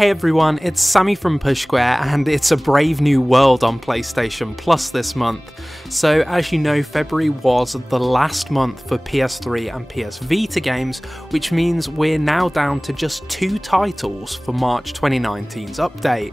Hey everyone, it's Sammy from Push Square, and it's a brave new world on PlayStation Plus this month. So, as you know, February was the last month for PS3 and PS Vita games, which means we're now down to just two titles for March 2019's update.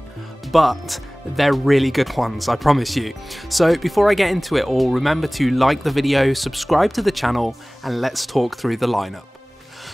But they're really good ones, I promise you. So before I get into it all, remember to like the video, subscribe to the channel, and let's talk through the lineup.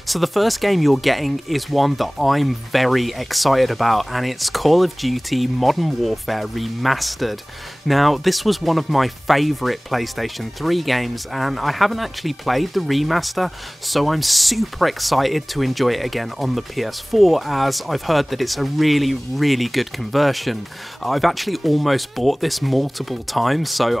So the first game you're getting is one that I'm very excited about and it's Call of Duty Modern Warfare Remastered. Now this was one of my favourite PlayStation 3 games and I haven't actually played the remaster so I'm super excited to enjoy it again on the PS4 as I've heard that it's a really really good conversion. I've actually almost bought this multiple times so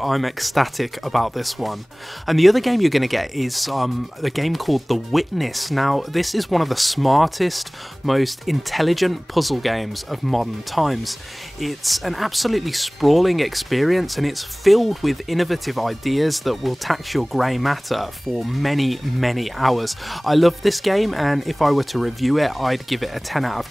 I'm ecstatic about this one. And the other game you're going to get is um, a game called The Witness. Now now, this is one of the smartest, most intelligent puzzle games of modern times. It's an absolutely sprawling experience and it's filled with innovative ideas that will tax your grey matter for many, many hours. I love this game and if I were to review it, I'd give it a 10 out of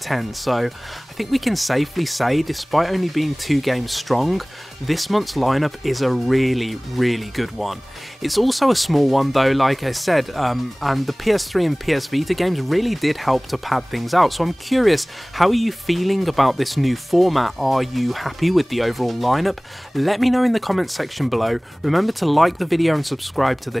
10. So I think we can safely say, despite only being two games strong, this month's lineup is a really, really good one. It's also a small one though, like I said, um, and the PS3 and PS Vita games really did help to pad things out. So I'm curious, how are you feeling about this new format? Are you happy with the overall lineup? Let me know in the comments section below. Remember to like the video and subscribe to the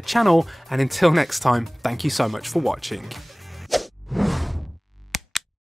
channel, and until next time, thank you so much for watching.